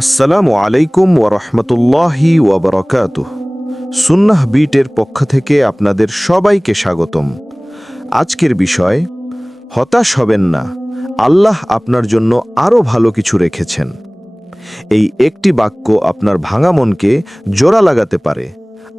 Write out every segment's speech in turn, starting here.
আসসালামু আলাইকুম ওরহমতুল্লাহি ওবরকাতুহ সুন্নাহ বিটের পক্ষ থেকে আপনাদের সবাইকে স্বাগতম। আজকের বিষয়, হতাশ হবেন না, আল্লাহ আপনার জন্য আরও ভালো কিছু রেখেছেন। এই একটি বাক্য আপনার ভাঙা মনকে জোড়া লাগাতে পারে,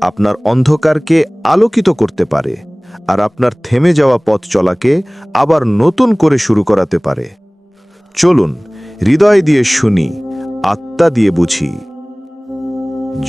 আপনার অন্ধকারকে আলোকিত করতে পারে, আর আপনার থেমে যাওয়া পথ চলাকে আবার নতুন করে শুরু করাতে পারে। চলুন, হৃদয় দিয়ে শুনি, আত্মা দিয়ে বুঝি।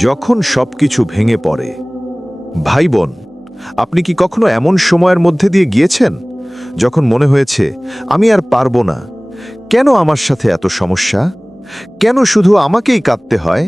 যখন সবকিছু ভেঙে পড়ে ভাই বোন আপনি কি কখনো এমন সময়ের মধ্যে দিয়ে গিয়েছেন? যখন মনে হয়েছে, আমি আর পারব না, কেন আমার সাথে এত সমস্যা? কেন শুধু আমাকেই কাঁদতে হয়?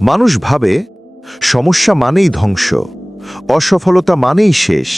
মানুষ ভাবে, সমস্যা মানেই ধ্বংস, অসফলতা মানেই শেষ।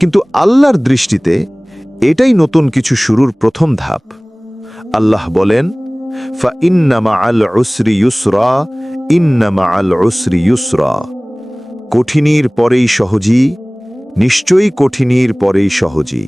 কিন্তু আল্লাহর দৃষ্টিতে, এটাই নতুন কিছু শুরুর প্রথম ধাপ। আল্লাহ বলেন, ফা ইন্নামা ইন্নামা কঠিনীর পরেই সহজী, নিশ্চয়ই কঠিনীর পরেই সহজী।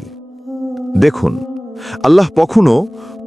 দেখুন, আল্লাহ কখনো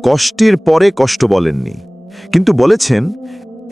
কষ্টের পরে কষ্ট বলেননি, কিন্তু বলেছেন,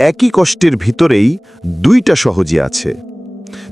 একই কষ্টের ভিতরেই দুইটা সহজী আছে।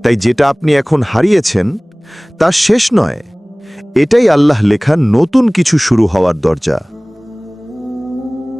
তাই যেটা আপনি এখন হারিয়েছেন, তা শেষ নয়, এটাই আল্লাহ লেখা নতুন কিছু শুরু হওয়ার দরজা।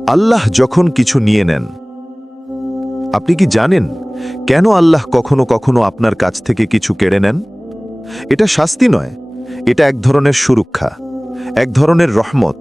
আল্লাহ যখন কিছু নিয়ে নেন, আপনি কি জানেন কেন আল্লাহ কখনো কখনো আপনার কাছ থেকে কিছু কেড়ে নেন? এটা শাস্তি নয়, এটা এক ধরনের সুরক্ষা, এক ধরনের রহমত।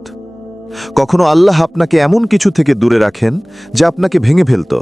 কখনো আল্লাহ আপনাকে এমন কিছু থেকে দূরে রাখেন যা আপনাকে ভেঙে ফেলত।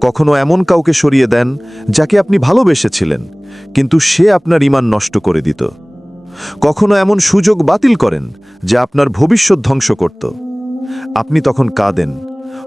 কখনো এমন কাউকে সরিয়ে দেন যাকে আপনি ভালোবেসেছিলেন, কিন্তু সে আপনার ইমান নষ্ট করে দিত। কখনো এমন সুযোগ বাতিল করেন যা আপনার ভবিষ্যৎ ধ্বংস করত। আপনি তখন কাঁদেন।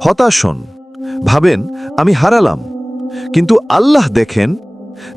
হতাশ হন। ভাবেন, আমি হারালাম। কিন্তু আল্লাহ দেখেন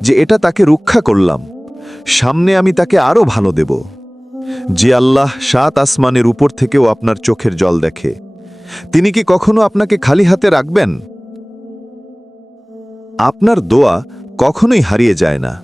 যে এটা তাকে রক্ষা করলাম। সামনে আমি তাকে আরও ভালো দেব। যে আল্লাহ সাত আসমানের উপর থেকেও আপনার চোখের জল দেখে। তিনি কি কখনো আপনাকে খালি হাতে রাখবেন? আপনার দোয়া কখনোই হারিয়ে যায় না।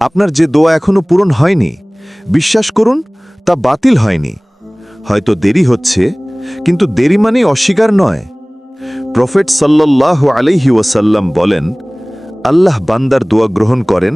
আপনার যে দোয়া এখনও পূরণ হয়নি, বিশ্বাস করুন, তা বাতিল হয়নি। হয়তো দেরি হচ্ছে, কিন্তু দেরি মানে অস্বীকার নয়। প্রফেট সাল্লাহ আলাইহি ওয়াসাল্লাম বলেন, আল্লাহ বান্দার দোয়া গ্রহণ করেন,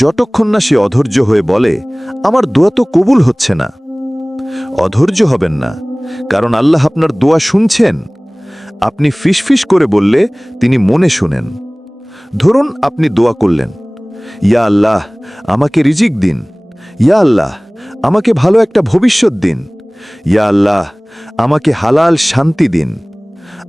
যতক্ষণ না সে অধৈর্য হয়ে বলে, আমার দোয়া তো কবুল হচ্ছে না। অধৈর্য হবেন না, কারণ আল্লাহ আপনার দোয়া শুনছেন। আপনি ফিসফিস করে বললে তিনি মনে শুনেন। ধরুন আপনি দোয়া করলেন, ইয়া আল্লাহ, আমাকে রিজিক দিন। ইয়া আল্লাহ, আমাকে ভালো একটা ভবিষ্যৎ দিন। ইয়া আল্লাহ, আমাকে হালাল শান্তি দিন।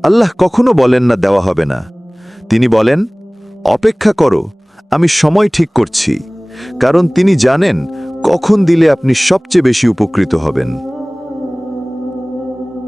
আল্লাহ কখনো বলেন না দেওয়া হবে না। তিনি বলেন, অপেক্ষা করো, আমি সময় ঠিক করছি। কারণ তিনি জানেন কখন দিলে আপনি সবচেয়ে বেশি উপকৃত হবেন।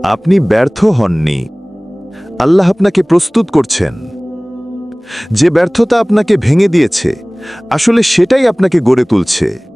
আপনি ব্যর্থ হননি। আল্লাহ আপনাকে প্রস্তুত করছেন। যে ব্যর্থতা আপনাকে ভেঙে দিয়েছে, আসলে সেটাই আপনাকে গড়ে তুলছে।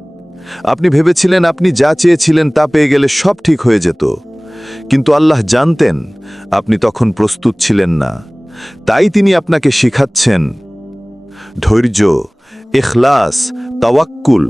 আপনি ভেবেছিলেন আপনি যা চেয়েছিলেন তা পেয়ে গেলে সব ঠিক হয়ে যেত। কিন্তু আল্লাহ জানতেন, আপনি তখন প্রস্তুত ছিলেন না। তাই তিনি আপনাকে শিখাচ্ছেন, ধৈর্য এখলাস তাওয়াক্কুল,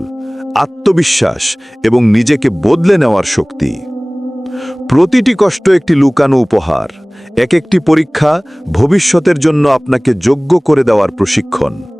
আত্মবিশ্বাস এবং নিজেকে বদলে নেওয়ার শক্তি। প্রতিটি কষ্ট একটি লুকানো উপহার, এক একটি পরীক্ষা ভবিষ্যতের জন্য আপনাকে যোগ্য করে দেওয়ার প্রশিক্ষণ।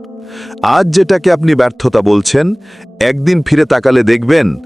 আজ যেটাকে আপনি ব্যর্থতা বলছেন, একদিন ফিরে তাকালে দেখবেন,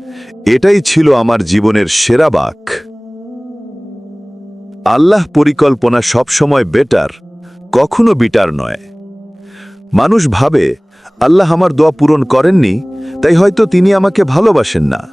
এটাই ছিল আমার জীবনের সেরা বাক। আল্লাহ পরিকল্পনা সবসময় বেটার, কখনো বিটার নয়। মানুষ ভাবে, আল্লাহ আমার দোয়া পূরণ করেননি, তাই হয়তো তিনি আমাকে ভালোবাসেন না।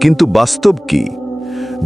কিন্তু বাস্তব কি?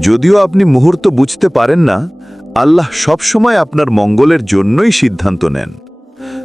যদিও আপনি মুহূর্ত বুঝতে পারেন না, আল্লাহ সবসময় আপনার মঙ্গলের জন্যই সিদ্ধান্ত নেন।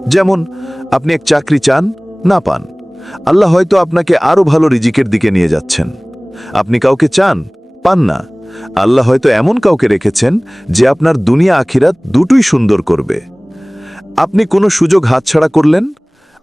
যেমন, আপনি এক চাকরি চান, না পান। আল্লাহ হয়তো আপনাকে আরও ভালো রিজিকের দিকে নিয়ে যাচ্ছেন। আপনি কাউকে চান, পান না। আল্লাহ হয়তো এমন কাউকে রেখেছেন যে আপনার দুনিয়া আখিরাত দুটোই সুন্দর করবে। আপনি কোনো সুযোগ হাতছাড়া করলেন?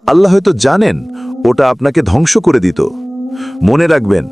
আল্লাহ হয়তো জানেন ওটা আপনাকে ধ্বংস করে দিত। মনে রাখবেন,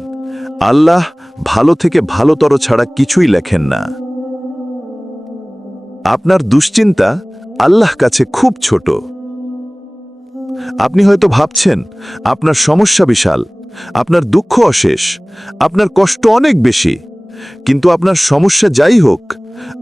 আল্লাহ ভালো থেকে ভালোতর ছাড়া কিছুই লেখেন না। আপনার দুশ্চিন্তা আল্লাহ কাছে খুব ছোট। আপনি হয়তো ভাবছেন, আপনার সমস্যা বিশাল, আপনার দুঃখ অশেষ, আপনার কষ্ট অনেক বেশি। কিন্তু আপনার সমস্যা যাই হোক,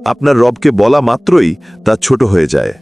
আপনার রবকে বলা মাত্রই তা ছোট হয়ে যায়।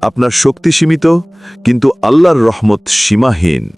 আপনার শক্তি সীমিত, কিন্তু আল্লাহর রহমত সীমাহীন।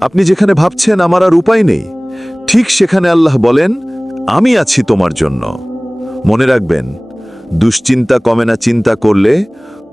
আপনি যেখানে ভাবছেন আমার আর উপায় নেই, ঠিক সেখানে আল্লাহ বলেন, আমি আছি তোমার জন্য। মনে রাখবেন দুশ্চিন্তা কমে না চিন্তা করলে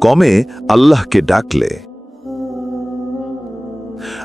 কমে আল্লাহকে ডাকলে।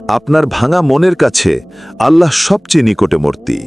আপনার ভাঙা মনের কাছে আল্লাহ সবচেয়ে নিকটে মূর্তি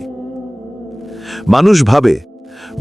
মানুষ ভাবে,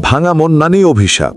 ভাঙা মন নানেই অভিশাপ,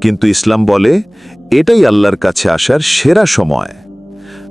কিন্তু ইসলাম বলে, এটাই আল্লাহর কাছে আসার সেরা সময়।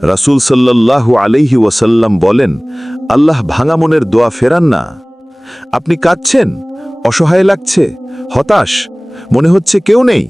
রাসূল সাল্লাল্লাহু আলাইহি ওয়াসাল্লাম বলেন, আল্লাহ ভাঙা মনের দোয়া ফেরান না। আপনি কাঁদছেন, অসহায় লাগছে, হতাশ মনে হচ্ছে কেউ নেই।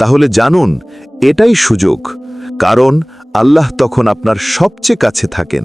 তাহলে জানুন, এটাই সুযোগ, কারণ আল্লাহ তখন আপনার সবচেয়ে কাছে থাকেন।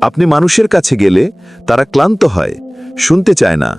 আপনি মানুষের কাছে গেলে তারা ক্লান্ত হয়, শুনতে চায় না।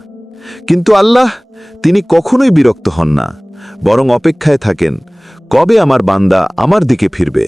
কিন্তু আল্লাহ, তিনি কখনোই বিরক্ত হন না, বরং অপেক্ষায় থাকেন, কবে আমার বান্দা আমার দিকে ফিরবে?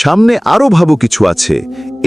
সামনে আরও ভাবো কিছু আছে,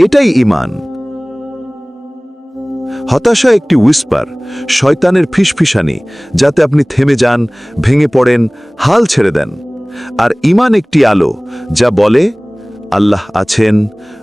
এটাই ইমান হতাশা একটি উইস্পার শয়তানের ফিসফিসানি, যাতে আপনি থেমে যান, ভেঙে পড়েন, হাল ছেড়ে দেন। আর ইমান একটি আলো, যা বলে, আল্লাহ আছেন,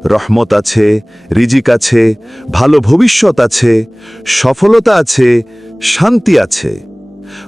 রহমত আছে, রিজিক আছে, ভালো ভবিষ্যৎ আছে, সফলতা আছে, শান্তি আছে।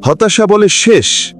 হতাশা বলে শেষ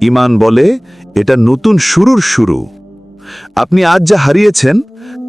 ইমান বলে এটা নতুন শুরুর শুরু। আপনি আজ যা হারিয়েছেন,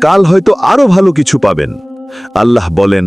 কাল হয়তো আরও ভালো কিছু পাবেন। আল্লাহ বলেন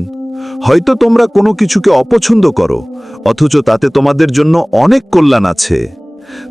হয়তো তোমরা কোনো কিছুকে অপছন্দ করো, অথচ তাতে তোমাদের জন্য অনেক কল্যাণ আছে।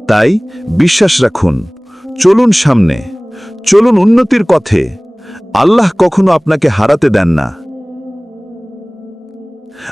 তাই বিশ্বাস রাখুন, চলুন সামনে, চলুন উন্নতির পথে। আল্লাহ কখনো আপনাকে হারাতে দেন না।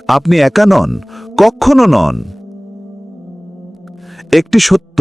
আপনি একা নন, কখনো নন। একটি সত্য,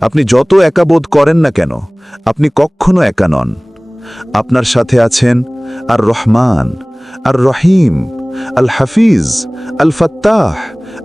আপনি যত একা বোধ করেন না কেন, আপনি কখনো একা নন। আপনার সাথে আছেন আর রহমান, আর রহিম, আল হাফিজ, আল ফাত্তাহ,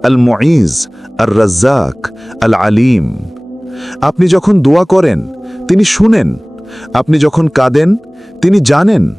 আল মুঈজ, আর রাজ্জাক, আল আলিম। আপনি যখন দোয়া করেন, তিনি শুনেন। আপনি যখন কাঁদেন, তিনি জানেন।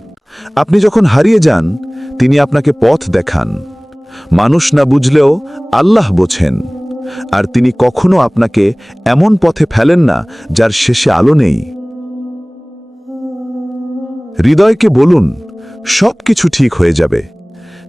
আপনি যখন হারিয়ে যান, তিনি আপনাকে পথ দেখান। মানুষ না বুঝলেও আল্লাহ বোঝেন। আর তিনি কখনো আপনাকে এমন পথে ফেলেন না, যার শেষে আলো নেই। হৃদয়কে বলুন সব কিছু ঠিক হয়ে যাবে।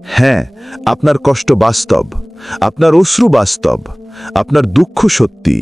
হ্যাঁ আপনার কষ্ট বাস্তব, আপনার অশ্রু বাস্তব, আপনার দুঃখ সত্যি।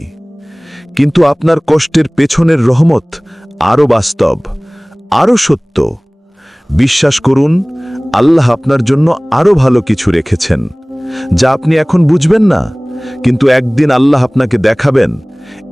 কিন্তু আপনার কষ্টের পেছনের রহমত আরও বাস্তব, আরও সত্য। বিশ্বাস করুন, আল্লাহ আপনার জন্য আরও ভালো কিছু রেখেছেন, যা আপনি এখন বুঝবেন না। কিন্তু একদিন আল্লাহ আপনাকে দেখাবেন,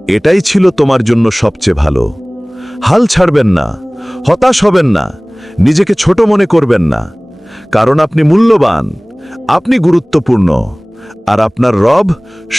এটাই ছিল তোমার জন্য সবচেয়ে ভালো। হাল ছাড়বেন না। হতাশ হবেন না, নিজেকে ছোট মনে করবেন না, কারণ আপনি মূল্যবান, আপনি গুরুত্বপূর্ণ, আর আপনার রব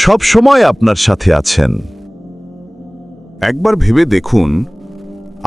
সব সময় আপনার সাথে আছেন। একবার ভেবে দেখুন,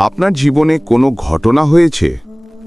আপনার জীবনে কোনো ঘটনা হয়েছে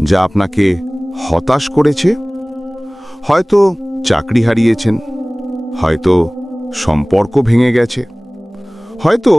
যা আপনাকে হতাশ করেছে? হয়তো চাকরি হারিয়েছেন, হয়তো সম্পর্ক ভেঙে গেছে, হয়তো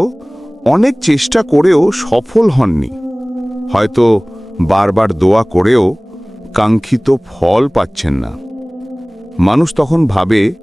অনেক চেষ্টা করেও সফল হননি। হয়তো বারবার দোয়া করেও কাঙ্ক্ষিত ফল পাচ্ছেন না। মানুষ তখন ভাবে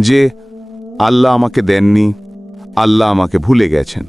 যে, আল্লাহ আমাকে দেননি, আল্লাহ আমাকে ভুলে গেছেন।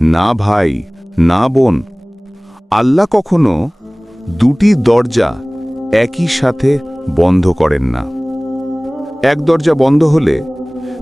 না ভাই, না বোন, আল্লাহ কখনো দুটি দরজা একই সাথে বন্ধ করেন না। এক দরজা বন্ধ হলে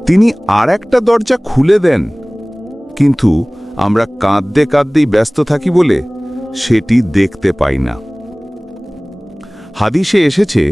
তিনি আর একটা দরজা খুলে দেন। কিন্তু আমরা কাঁদতে কাঁদতেই ব্যস্ত থাকি বলে সেটি দেখতে পাই না। হাদিসে এসেছে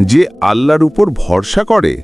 যে আল্লাহর উপর ভরসা করে,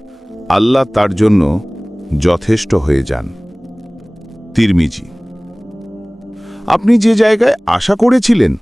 আল্লাহ তার জন্য যথেষ্ট হয়ে যান। তিরমিজি, আপনি যে জায়গায় আশা করেছিলেন,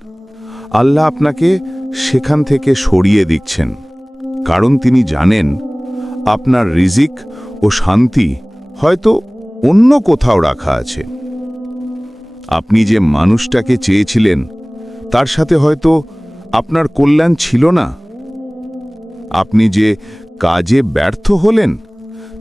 আল্লাহ আপনাকে সেখান থেকে সরিয়ে দিচ্ছেন। কারণ তিনি জানেন, আপনার রিজিক ও শান্তি হয়তো অন্য কোথাও রাখা আছে। আপনি যে মানুষটাকে চেয়েছিলেন, তার সাথে হয়তো আপনার কল্যাণ ছিল না। আপনি যে কাজে ব্যর্থ হলেন,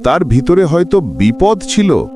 তার ভিতরে হয়তো বিপদ ছিল,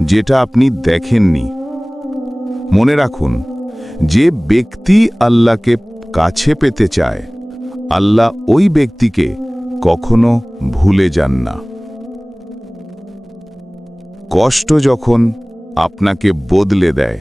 যেটা আপনি দেখেননি। মনে রাখুন, যে ব্যক্তি আল্লাহকে কাছে পেতে চায়, আল্লাহ ওই ব্যক্তিকে কখনো ভুলে যান না। কষ্ট যখন আপনাকে বদলে দেয়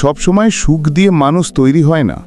সবসময় সুখ দিয়ে মানুষ তৈরি হয় না।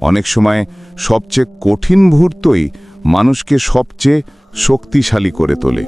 অনেক সময় সবচেয়ে কঠিন মুহূর্তই মানুষকে সবচেয়ে শক্তিশালী করে তোলে।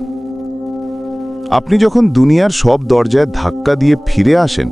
আপনি যখন দুনিয়ার সব দরজায় ধাক্কা দিয়ে ফিরে আসেন,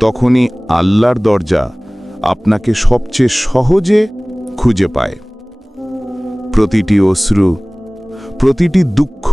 তখনই আল্লাহর দরজা আপনাকে সবচেয়ে সহজে খুঁজে পায়। প্রতিটি অশ্রু, প্রতিটি দুঃখ,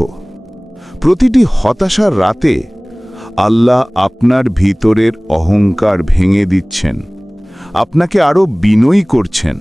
প্রতিটি হতাশার রাতে আল্লাহ আপনার ভিতরের অহংকার ভেঙে দিচ্ছেন। আপনাকে আরও বিনয়ী করছেন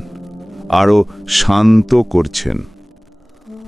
আরও শান্ত করছেন।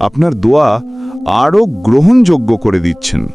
আপনার দোয়া আরও গ্রহণযোগ্য করে দিচ্ছেন।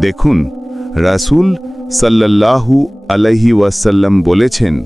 দেখুন, রাসূল সাল্লাল্লাহু আলাইহি ওয়াসাল্লাম বলেছেন,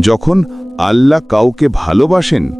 যখন আল্লাহ কাউকে ভালোবাসেন,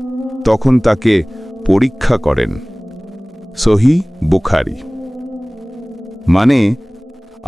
তখন তাকে পরীক্ষা করেন। সহি বুখারি। মানে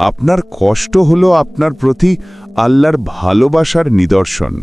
আপনার কষ্ট হলো আপনার প্রতি আল্লাহর ভালোবাসার নিদর্শন।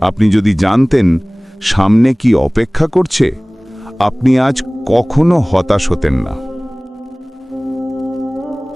আপনি যদি জানতেন সামনে কি অপেক্ষা করছে, আপনি আজ কখনো হতাশ হতেন না।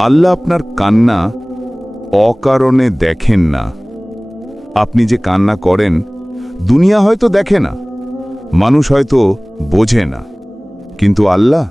আল্লাহ আপনার কান্না অকারণে দেখেন না। আপনি যে কান্না করেন, দুনিয়া হয়তো দেখে না, মানুষ হয়তো বোঝে না। কিন্তু আল্লাহ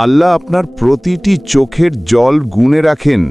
আল্লাহ আপনার প্রতিটি চোখের জল গুণে রাখেন।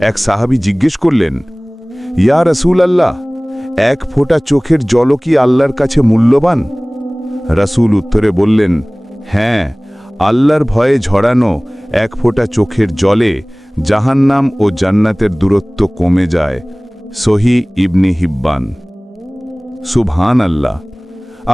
এক সাহাবি জিজ্ঞেস করলেন, ইয়া রসুল আল্লাহ এক ফোঁটা চোখের জলও কি আল্লাহর কাছে মূল্যবান? রাসূল উত্তরে বললেন হ্যাঁ আল্লাহর ভয়ে ঝরানো এক ফোঁটা চোখের জলে জাহান্নাম ও জান্নাতের দূরত্ব কমে যায়। সহি ইবনি হিব্বান। সুবহান আল্লাহ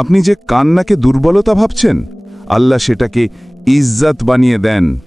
আপনি যে কান্নাকে দুর্বলতা ভাবছেন, আল্লাহ সেটাকে ইজ্জাত বানিয়ে দেন।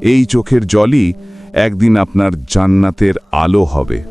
এই চোখের জলই একদিন আপনার জান্নাতের আলো হবে।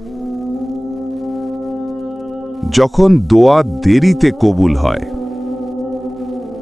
যখন দোয়া দেরিতে কবুল হয়।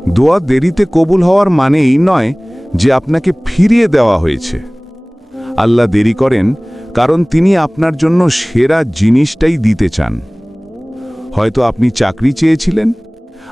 দোয়া দেরিতে কবুল হওয়ার মানে এই নয় যে আপনাকে ফিরিয়ে দেওয়া হয়েছে। আল্লাহ দেরি করেন কারণ তিনি আপনার জন্য সেরা জিনিসটাই দিতে চান। হয়তো আপনি চাকরি চেয়েছিলেন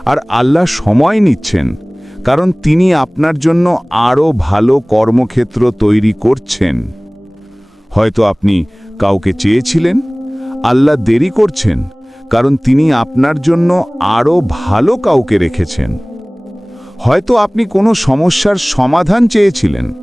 আর আল্লাহ সময় নিচ্ছেন কারণ তিনি আপনার জন্য আরও ভালো কর্মক্ষেত্র তৈরি করছেন। হয়তো আপনি কাউকে চেয়েছিলেন, আল্লাহ দেরি করছেন, কারণ তিনি আপনার জন্য আরও ভালো কাউকে রেখেছেন। হয়তো আপনি কোনো সমস্যার সমাধান চেয়েছিলেন,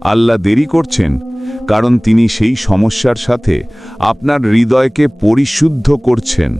আল্লাহ দেরি করছেন, কারণ তিনি সেই সমস্যার সাথে আপনার হৃদয়কে পরিশুদ্ধ করছেন।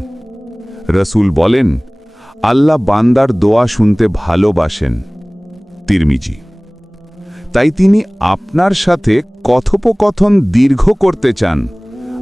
রসুল বলেন আল্লাহ বান্দার দোয়া শুনতে ভালোবাসেন তিরমিজি। তাই তিনি আপনার সাথে কথোপকথন দীর্ঘ করতে চান,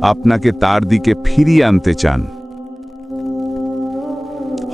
আপনাকে তার দিকে ফিরিয়ে আনতে চান।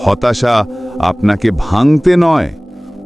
হতাশা আপনাকে ভাঙতে নয়,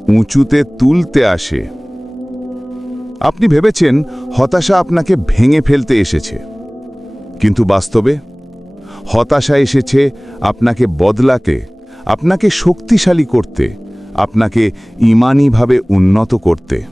উঁচুতে তুলতে আসে। আপনি ভেবেছেন হতাশা আপনাকে ভেঙে ফেলতে এসেছে। কিন্তু বাস্তবে হতাশা এসেছে আপনাকে বদলাতে আপনাকে শক্তিশালী করতে, আপনাকে ইমানিভাবে উন্নত করতে।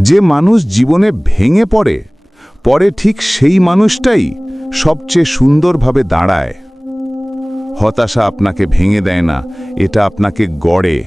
যে মানুষ জীবনে ভেঙে পড়ে, পরে ঠিক সেই মানুষটাই সবচেয়ে সুন্দরভাবে দাঁড়ায়। হতাশা আপনাকে ভেঙে দেয় না, এটা আপনাকে গড়ে।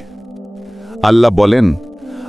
আল্লাহ বলেন,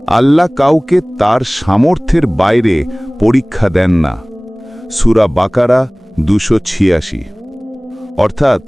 আল্লাহ কাউকে তার সামর্থ্যের বাইরে পরীক্ষা দেন না। সুরা বাকারা দুশো ছিয়াশি। অর্থাৎ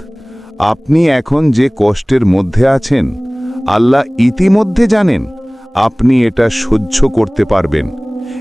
আপনি এখন যে কষ্টের মধ্যে আছেন, আল্লাহ ইতিমধ্যে জানেন আপনি এটা সহ্য করতে পারবেন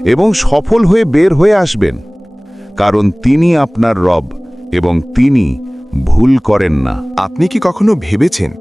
এবং সফল হয়ে বের হয়ে আসবেন। কারণ তিনি আপনার রব এবং তিনি ভুল করেন না। আপনি কি কখনো ভেবেছেন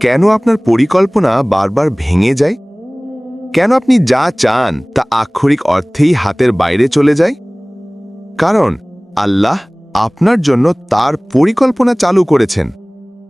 কেন আপনার পরিকল্পনা বারবার ভেঙে যায়? কেন আপনি যা চান তা আক্ষরিক অর্থেই হাতের বাইরে চলে যায়? কারণ আল্লাহ আপনার জন্য তার পরিকল্পনা চালু করেছেন।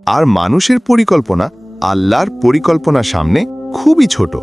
আর মানুষের পরিকল্পনা আল্লাহর পরিকল্পনা সামনে খুবই ছোট।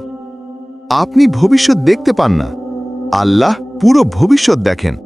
আপনি ভবিষ্যৎ দেখতে পান না। আল্লাহ পুরো ভবিষ্যৎ দেখেন।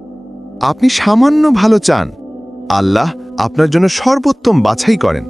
আপনি সামান্য ভালো চান। আল্লাহ আপনার জন্য সর্বোত্তম বাছাই করেন।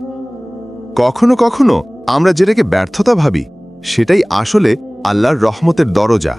কখনো কখনো আমরা যেটাকে ব্যর্থতা ভাবি, সেটাই আসলে আল্লাহর রহমতের দরজা।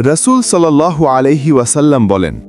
রসুল সাল্লাহ আলহি ওয়াসাল্লাম বলেন,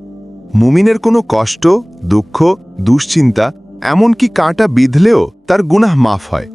মুমিনের কোনো কষ্ট, দুঃখ, দুশ্চিন্তা এমনকি কাঁটা বিঁধলেও তার গুনাহ মাফ হয়।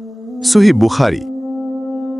সহি বুখারি।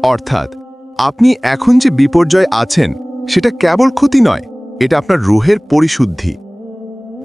অর্থাৎ, আপনি এখন যে বিপর্যয় আছেন, সেটা কেবল ক্ষতি নয়, এটা আপনার রুহের পরিশুদ্ধি।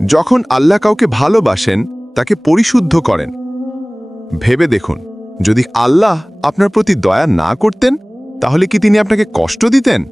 যখন আল্লাহ কাউকে ভালোবাসেন, তাকে পরিশুদ্ধ করেন। ভেবে দেখুন, যদি আল্লাহ আপনার প্রতি দয়া না করতেন, তাহলে কি তিনি আপনাকে কষ্ট দিতেন?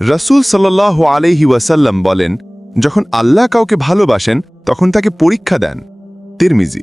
রসুল সাল্লাহ আলহি ওয়াসাল্লাম বলেন, যখন আল্লাহ কাউকে ভালোবাসেন, তখন তাকে পরীক্ষা দেন। তিরমিজি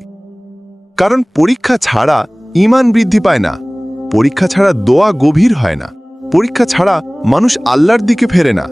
কারণ পরীক্ষা ছাড়া ইমান বৃদ্ধি পায় না। পরীক্ষা ছাড়া দোয়া গভীর হয় না। পরীক্ষা ছাড়া মানুষ আল্লাহর দিকে ফেরে না।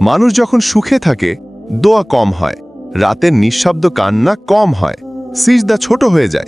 মানুষ যখন সুখে থাকে, দোয়া কম হয়। রাতের নিঃশব্দ কান্না কম হয়। সিজদা ছোট হয়ে যায়।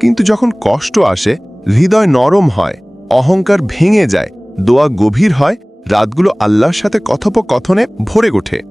কিন্তু যখন কষ্ট আসে, হৃদয় নরম হয়, অহংকার ভেঙে যায়, দোয়া গভীর হয়, রাতগুলো আল্লাহর সাথে কথোপকথনে ভরে ওঠে।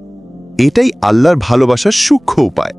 এটাই আল্লাহর ভালোবাসার সূক্ষ্ম উপায়।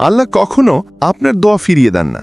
আল্লাহ কখনো আপনার দোয়া ফিরিয়ে দেন না।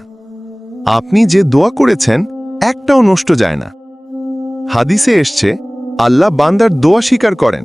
আপনি যে দোয়া করেছেন, একটাও নষ্ট যায় না। হাদিসে এসছে, আল্লাহ বান্দার দোয়া স্বীকার করেন,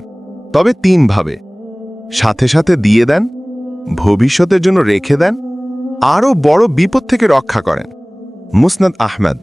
তবে তিনভাবে সাথে সাথে দিয়ে দেন, ভবিষ্যতের জন্য রেখে দেন, আরও বড় বিপদ থেকে রক্ষা করেন। মুসনাদ আহমেদ।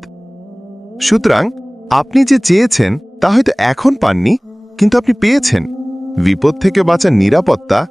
সুতরাং, আপনি যে চেয়েছেন, তা হয়তো এখন পাননি, কিন্তু আপনি পেয়েছেন। বিপদ থেকে বাঁচার নিরাপত্তা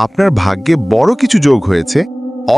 আপনার ভাগ্যে বড় কিছু যোগ হয়েছে,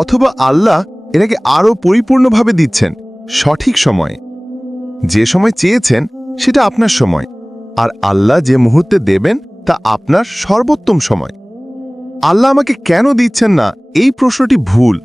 অথবা আল্লাহ এটাকে আরও পরিপূর্ণভাবে দিচ্ছেন, সঠিক সময়ে। যে সময় চেয়েছেন, সেটা আপনার সময়। আর আল্লাহ যে মুহূর্তে দেবেন, তা আপনার সর্বোত্তম সময়। আল্লাহ আমাকে কেন দিচ্ছেন না, এই প্রশ্নটি ভুল।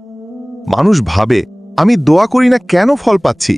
মানুষ ভাবে, আমি দোয়া করি না কেন ফল পাচ্ছি,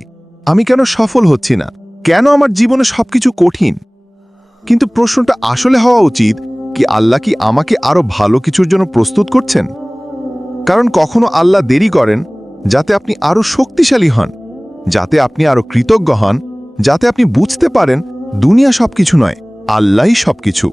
আমি কেন সফল হচ্ছি না, কেন আমার জীবনে সবকিছু কঠিন? কিন্তু প্রশ্নটা আসলে হওয়া উচিত কি আল্লাহ কি আমাকে আরও ভালো কিছুর জন্য প্রস্তুত করছেন? কারণ কখনো আল্লাহ দেরি করেন যাতে আপনি আরও শক্তিশালী হন, যাতে আপনি আরও কৃতজ্ঞ হন, যাতে আপনি বুঝতে পারেন দুনিয়া সবকিছু নয়, আল্লাহই সবকিছু।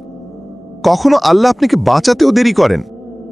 কখনো আল্লাহ আপনাকে বাঁচাতেও দেরি করেন,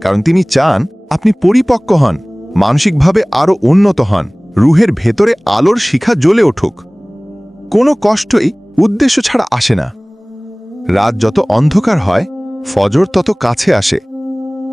কারণ তিনি চান আপনি পরিপক্ক হন, মানসিকভাবে আরও উন্নত হন, রুহের ভেতরে আলোর শিখা জ্বলে উঠুক। কোনো কষ্টই উদ্দেশ্য ছাড়া আসে না। রাত যত অন্ধকার হয় ফজর তত কাছে আসে।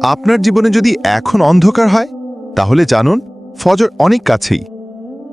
আপনার জীবনে যদি এখন অন্ধকার হয়, তাহলে জানুন, ফজর অনেক কাছেই।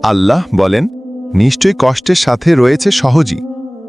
আল্লাহ বলেন, নিশ্চয়ই কষ্টের সাথে রয়েছে সহজই।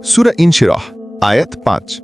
সুরা ইনশিরহ, আয়াত পাঁচ।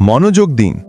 মনোযোগ দিন।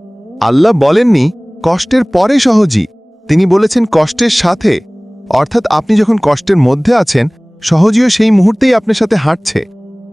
আল্লাহ বলেননি, কষ্টের পরে সহজই। তিনি বলেছেন, কষ্টের সাথে। অর্থাৎ আপনি যখন কষ্টের মধ্যে আছেন সহজীয় সেই মুহূর্তেই আপনার সাথে হাঁটছে।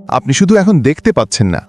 আপনি শুধু এখন দেখতে পাচ্ছেন না।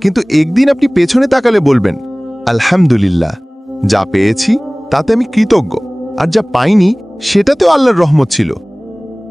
কিন্তু একদিন আপনি পেছনে তাকালে বলবেন আলহামদুলিল্লাহ, যা পেয়েছি তাতে আমি কৃতজ্ঞ, আর যা পাইনি সেটাতেও আল্লাহর রহমত ছিল।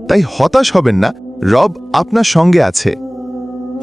তাই হতাশ হবেন না, রব আপনার সঙ্গে আছে।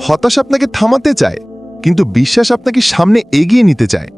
হতাশ আপনাকে থামাতে চায়, কিন্তু বিশ্বাস আপনাকে সামনে এগিয়ে নিতে চায়।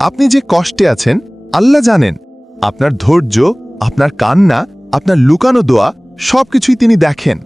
আপনি যে কষ্টে আছেন, আল্লাহ জানেন, আপনার ধৈর্য, আপনার কান্না, আপনার লুকানো দোয়া সবকিছুই তিনি দেখেন।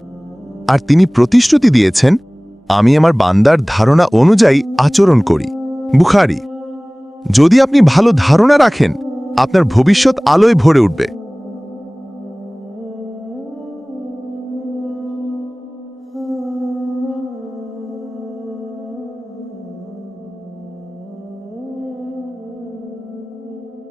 আর তিনি প্রতিশ্রুতি দিয়েছেন, আমি আমার বান্দার ধারণা অনুযায়ী আচরণ করি। বুখারি যদি আপনি ভালো ধারণা রাখেন আপনার ভবিষ্যৎ আলোয় ভরে উঠবে।